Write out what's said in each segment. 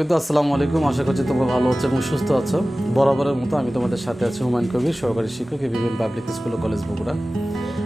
কিন্তু আসসালামু আলাইকুম। আশা করছি তোমরা ভালো আছো এবং সুস্থ আছো। বরাবরের মতো আমি তোমাদের সাথে আছি হুমায়ুন কবির, সহকারী শিক্ষক বিভিন্ন পাবলিক স্কুল ও কলেজ বগুড়া।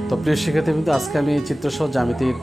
তো প্রিয় শিক্ষার্থী কিন্তু আজকে আমি চিত্রসহ জ্যামিতির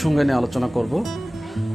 সংজ্ঞা নিয়ে আলোচনা করব।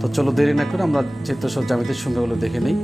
তো চলো দেরি না করে আমরা চিত্রসহ জ্যামিতির সংজ্ঞাগুলো দেখে নিই।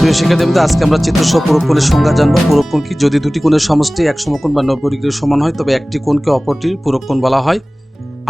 প্রিয় শিক্ষার্থী কিন্তু আজকে আমরা চিত্রসহ পুরোক্ষণের সংজ্ঞা জানব। পুরোক্ষণ কি? যদি দুটি কোণের সমষ্টি এক সমকোণ বা নব্বই ডিগ্রির সমান হয়, তবে একটি কোণকে অপরটির পুরোক্ষণ বলা হয়।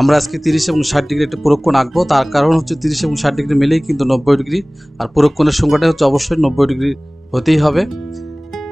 আমরা আজকে তিরিশ এবং ষাট ডিগ্রি একটা পুরক্ষণ আঁকবো। তার কারণ হচ্ছে তিরিশ এবং ষাট ডিগ্রি মিলেই কিন্তু নব্বই ডিগ্রি। আর পুরক্ষণের সংখ্যাটা হচ্ছে অবশ্যই নব্বই ডিগ্রি হতেই হবে।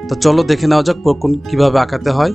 তো চলো দেখে নেওয়া যাক পুরক্ষণ কীভাবে আঁকাতে হয়।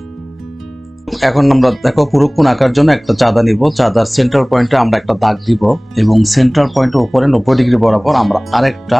এখন আমরা দেখো পুরক্ষণ আঁকার জন্য একটা চাঁদা নিব। চাঁদার সেন্ট্রাল পয়েন্টে আমরা একটা দাগ দিব এবং সেন্ট্রাল পয়েন্টের উপরে নব্বই ডিগ্রি বরাবর আমরা আরেকটা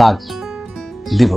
দাগ দিব।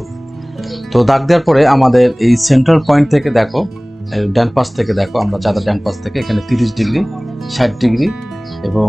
তো দাগ দেওয়ার পরে আমাদের এই সেন্ট্রাল পয়েন্ট থেকে দেখো ডান পাশ থেকে দেখো, আমরা চাঁদা ডান পাশ থেকে এখানে তিরিশ ডিগ্রি, ষাট ডিগ্রি এবং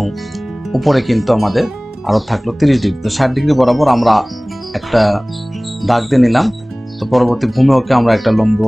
উপরে কিন্তু আমাদের আরও থাকল তিরিশ ডিগ্রি। তো ষাট ডিগ্রি বরাবর আমরা একটা দাগ দিয়ে নিলাম। তো পরবর্তী ভূমিওকে আমরা একটা লম্ব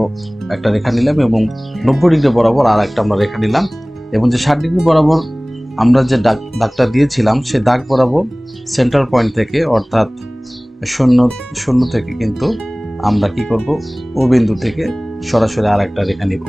একটা রেখা নিলাম এবং নব্বই ডিগ্রি বরাবর আর একটা আমরা রেখা নিলাম। এবং যে ষাট ডিগ্রি বরাবর আমরা যে দাগ, দাগটা দিয়েছিলাম, সে দাগ বরাবর সেন্টার পয়েন্ট থেকে, অর্থাৎ শূন্য শূন্য থেকে কিন্তু আমরা কি করব? ও বিন্দু থেকে সরাসরি আর একটা রেখা নিব।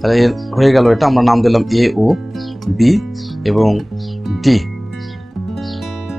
তাহলে হয়ে গেল এটা, আমরা নাম দিলাম এ ও বি এবং ডি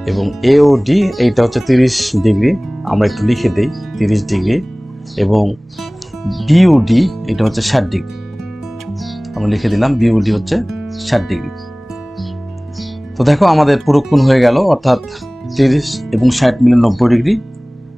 এবং এ ও ডি এইটা হচ্ছে তিরিশ ডিগ্রি, আমরা একটু লিখে দিই, তিরিশ ডিগ্রি। এবং বিউডি এটা হচ্ছে ষাট ডিগ্রি। আমরা লিখে দিলাম বিউডি হচ্ছে ষাট ডিগ্রি। তো দেখো আমাদের পুরোক্ষণ হয়ে গেল, অর্থাৎ তিরিশ এবং ষাট মিলে নব্বই ডিগ্রি।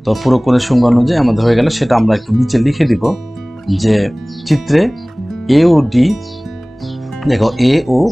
তো পুরোক্ষণের সংখ্যা অনুযায়ী আমাদের হয়ে গেল, সেটা আমরা একটু নিচে লিখে দিব। যে চিত্রে এ ও ডি দেখো এ ও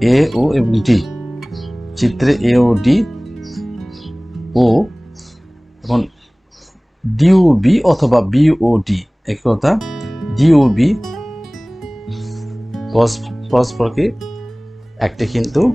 এ ও এবং ডি চিত্রে এ ও ডি ও এবং ডিউবি অথবা বিওডি এক কথা ডিউবি পরস্পরকে একটি কিন্তু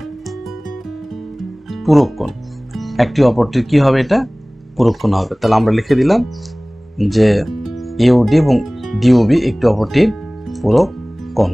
পুরক্ষণ একটি অপরটির কি হবে এটা? পুরক্ষণ হবে। তাহলে আমরা লিখে দিলাম যে এওডি এবং ডিওবি একটি অপরটির পুরক্ষণ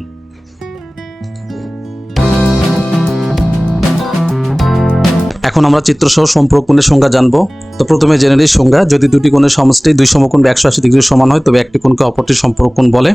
এখন আমরা চিত্রসহ সম্পর্কণের সংজ্ঞা জানব। তো প্রথমে জেনে নিই সংজ্ঞা, যদি দুটি কোণের সমষ্টি দুই সমকোণ বা একশো আশি ডিগ্রির সমান হয়, তবে একটি কোণকে অপরটির সম্পর্কণ বলে।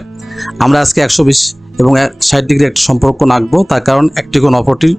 আমরা আজকে একশো বিশ এবং ষাট ডিগ্রি একটা সম্পর্ক আঁকবো, তার কারণ একটি কোণ অপরটির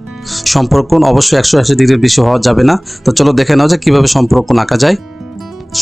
সম্পর্কণ অবশ্যই একশো আশি ডিগ্রির বেশি হওয়া যাবে না। তো চলো দেখে নেওয়া যায় কীভাবে সম্পর্ক আঁকা যায়।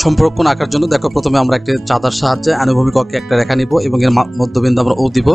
সম্পর্কণ আঁকার জন্য দেখো প্রথমে আমরা একটি চাঁদার সাহায্যে আনুভূমিক অক্ষে একটা রেখা নিব এবং এর মধ্যবিন্দু আমরা ও দিব।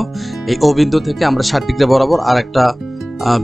এই ও বিন্দু থেকে আমরা ষাট ডিগ্রি বরাবর আর একটা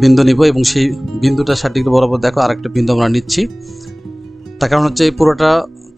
বিন্দু নিব এবং সেই বিন্দুটা ষাট ডিগ্রি বরাবর দেখো আর একটা বিন্দু আমরা নিচ্ছি। তার কারণ হচ্ছে এই পুরোটা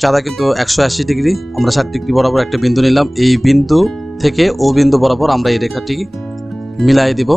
চাঁদা কিন্তু একশো আশি ডিগ্রি, আমরা ষাট ডিগ্রি বরাবর একটা বিন্দু নিলাম। এই বিন্দু থেকে ও বিন্দু বরাবর আমরা এই রেখাটি মিলাই দিব।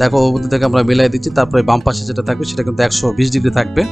দেখো ও বিন্দু থেকে আমরা মিলাই দিচ্ছি, তারপরে বাম পাশে যেটা থাকবে সেটা কিন্তু একশো বিশ ডিগ্রি থাকবে।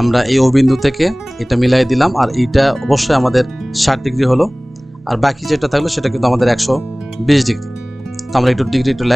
আমরা এই ও বিন্দু থেকে এটা মিলাই দিলাম, আর এইটা অবশ্যই আমাদের ষাট ডিগ্রি হলো। আর বাকি যেটা থাকল সেটা কিন্তু আমাদের একশো বিশ ডিগ্রি। তো আমরা একটু ডিগ্রি একটু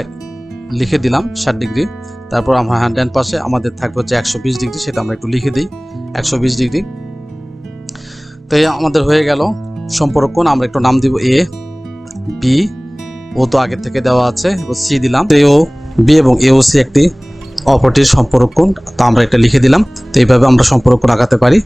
লিখে দিলাম ষাট ডিগ্রি। তারপর আমরা হ্যান্ড পাশে আমাদের থাকবে হচ্ছে একশো বিশ ডিগ্রি, সেটা আমরা একটু লিখে দিই, একশো বিশ ডিগ্রি। তো আমাদের হয়ে গেল সম্পর্কণ আমরা একটু নাম দিব এ, বি, ও তো আগে থেকে দেওয়া আছে সি দিলাম। তো ও বি এবং এ ও সি একটি অপরটির সম্পর্কণ তা আমরা এটা লিখে দিলাম। তো এইভাবে আমরা সম্পর্ক আঁকাতে পারি।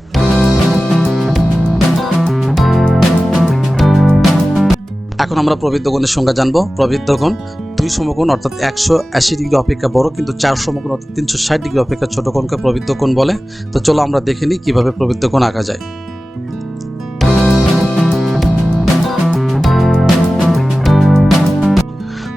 এখন আমরা প্রবৃদ্ধ কোণের সংজ্ঞা জানব। প্রবৃদ্ধ কোণ দুই সমকোণ অর্থাৎ একশো আশি ডিগ্রি অপেক্ষা বড়, কিন্তু চার সমকোণ অর্থাৎ তিনশো ষাট ডিগ্রি অপেক্ষা ছোট কোণকে প্রবৃদ্ধ কোণ বলে। তো চলো আমরা দেখে নিই কীভাবে প্রবৃদ্ধ কোণ আঁকা যায়।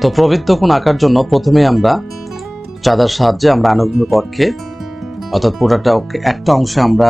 তো প্রবৃত্ত কোণ আঁকার জন্য প্রথমে আমরা চাঁদার সাহায্যে আমরা আনুভূমিক অক্ষে অর্থাৎ পুরোটা একটা অংশে আমরা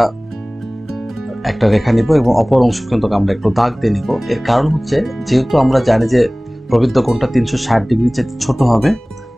একটা রেখা নিব এবং অপর অংশ কিন্তু আমরা একটু দাগ দিয়ে নিব। এর কারণ হচ্ছে, যেহেতু আমরা জানি যে প্রবৃদ্ধ কোণটা তিনশো ষাট ডিগ্রি চেয়ে ছোট হবে,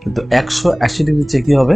কিন্তু একশো আশি ডিগ্রি চেয়ে কী হবে?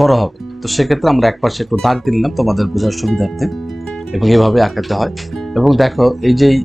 বড় হবে। তো সেক্ষেত্রে আমরা এক পাশে একটু দাগ দিয়ে নিলাম তোমাদের বোঝার সুবিধার্থে এবং এভাবে আঁকাতে হয়। এবং দেখো, এই যেই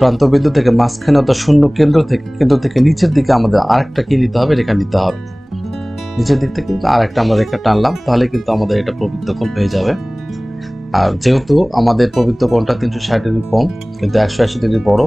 প্রান্ত বিন্দু থেকে মাঝখানে অর্থাৎ শূন্য কেন্দ্র থেকে কেন্দ্র থেকে নিচের দিকে আমাদের আরেকটা কি নিতে হবে? রেখা নিতে হবে। নিচের দিক থেকে কিন্তু আরেকটা আমরা রেখা টানলাম, তাহলে কিন্তু আমাদের এটা প্রবৃত্ত কোণ হয়ে যাবে। আর যেহেতু আমাদের প্রবৃত্ত কোণটা তিনশো ষাট ডিগ্রি কম কিন্তু একশো আশি ডিগ্রি বড়।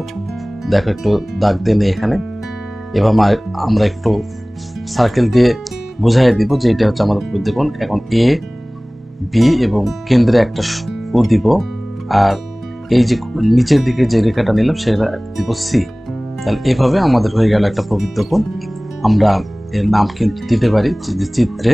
দেখো একটু দাগ দিয়ে নেই এখানে। এবার আমরা একটু সার্কেল দিয়ে বুঝাই দিব যে এটা হচ্ছে আমাদের প্রবৃত্ত কোণ। এখন এ বি এবং কেন্দ্রে একটা ও দিব। আর এই যে নিচের দিকে যে রেখাটা নিলাম, সেটা দিব সি তাহলে এভাবে আমাদের হয়ে গেল একটা পবিত্র কোণ। আমরা এর নাম কিন্তু দিতে পারি চিত্রে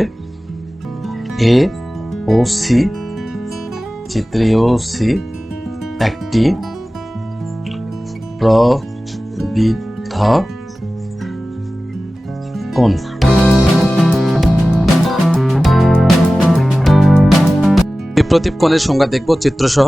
এ ও সি চিত্রে ও সি একটি প্রবিদ্ধ কোণ। বিপ্রতীপ কোণের সংজ্ঞা দেখব, চিত্রসহ।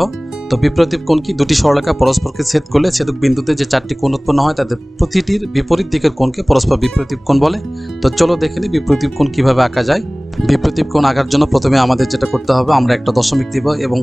তো বিপ্রতীপ কোণ কি? দুটি সরলরেখা পরস্পরকে ছেদ করলে ছেদক বিন্দুতে যে চারটি কোণ উৎপন্ন হয়, তাদের প্রতিটির বিপরীত দিকের কোণকে পরস্পর বিপ্রতীপ কোণ বলে। তো চলো দেখে নিই বিপ্রতীপ কোণ কীভাবে আঁকা যায়। বিপ্রতীপ কোণ আঁকার জন্য প্রথমে আমাদের যেটা করতে হবে, আমরা একটা দশমিক দিব এবং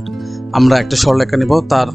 আমরা একটা সরলরেখা নিব। তার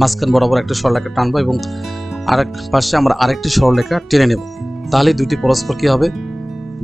মাঝখান বরাবর একটা সরলরেখা টানবো এবং আরেক পাশে আমরা আরেকটি সরলরেখা টেনে নেব। তাহলে দুটি পরস্পর কি হবে?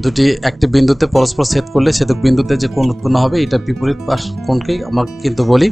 দুটি একটি বিন্দুতে পরস্পর ছেদ করলে ছেদক বিন্দুতে যে কোণ উৎপন্ন হবে, এটা বিপরীত পাশ কোণকেই আমরা কিন্তু বলি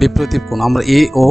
বিপরীত কোণ। আমরা এ ও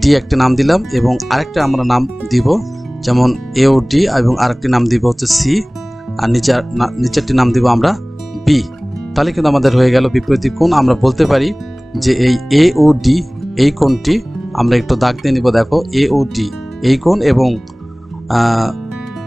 ডি একটি নাম দিলাম এবং আরেকটা আমরা নাম দিব, যেমন এ ও ডি এবং আরেকটি নাম দিব হচ্ছে সি আর নিচে নিচেরটি নাম দিব আমরা বি তাহলে কিন্তু আমাদের হয়ে গেল বিপরীত কোণ। আমরা বলতে পারি যে এই এ ও ডি এই কোণটি আমরা একটু দাগ দিয়ে নিব, দেখো এ ও ডি এই কোণ এবং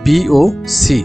বি ও সি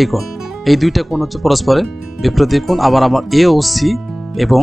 এই কোণ। এই দুইটা কোণ হচ্ছে পরস্পরের বিপরীত কোণ আবার আমার এ ও সি এবং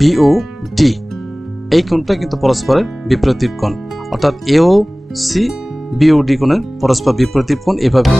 বিও ডি এই কোণটা কিন্তু পরস্পরের বিপরীত কোণ। অর্থাৎ A O C B O D কোণের পরস্পর বিপরীত কোণ এভাবে।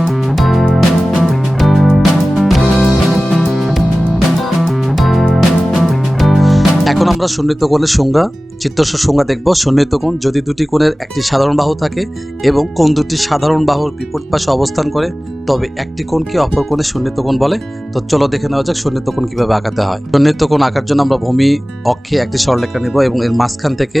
এখন আমরা সন্নিহিত কোণের সংজ্ঞা চিত্রস্ব সংজ্ঞা দেখব, সন্নিহিত কোণ, যদি দুটি কোণের একটি সাধারণ বাহু থাকে এবং কোন দুটি সাধারণ বাহুর বিপরীত পাশে অবস্থান করে, তবে একটি কোণকে অপর কোণে সন্নিহিত কোণ বলে। তো চলো দেখে নেওয়া যাক সন্নিহিত কোণ কীভাবে আঁকাতে হয়। সন্নিহিত কোণ আঁকার জন্য আমরা ভূমি অক্ষে একটি সরলরেখা নেব এবং এর মাঝখান থেকে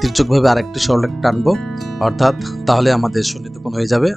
তির্যকভাবে আরেকটি সরলরেখা টানবো। অর্থাৎ তাহলে আমাদের সন্নিহিত কোণ হয়ে যাবে।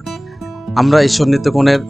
আমরা এই সন্নিহিত কোণের,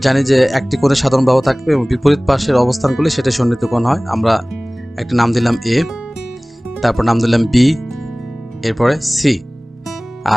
জানি যে একটি কোণের সাধারণ বাহু থাকবে এবং বিপরীত পাশের অবস্থান করলে সেটা সন্নিহিত কোণ হয়। আমরা একটা নাম দিলাম এ তারপর নাম দিলাম বি, এরপরে সি।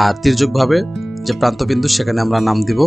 আর তির্যকভাবে যে প্রান্তবিন্দু, সেখানে আমরা নাম দিব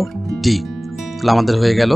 ডি। তাহলে আমাদের হয়ে গেল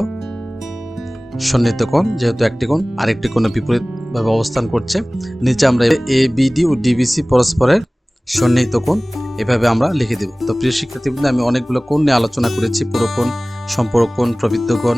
সন্নিহিত কোণ, যেহেতু একটি কোণ, আরেকটি কোণে বিপরীতভাবে অবস্থান করছে। নিচে আমরা এ বিডি ও ডিবিসি পরস্পরের সন্নিহিত কোণ, এভাবে আমরা লিখে দেব। তো প্রিয় শিক্ষার্থীবৃন্দ, আমি অনেকগুলো কোণ নিয়ে আলোচনা করেছি, পুরো কোণ, সম্পর্ক কোণ প্রবৃদ্ধ কোণ,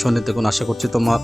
সন্নিহিত কোণ, আশা করছি তোমার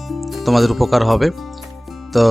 তোমাদের উপকার হবে। তো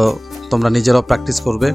তোমরা নিজেরাও প্র্যাকটিস করবে।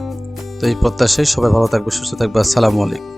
তো এই প্রত্যাশায় সবাই ভালো থাকবে সুস্থ থাকবে। আসসালামু আলাইকুম।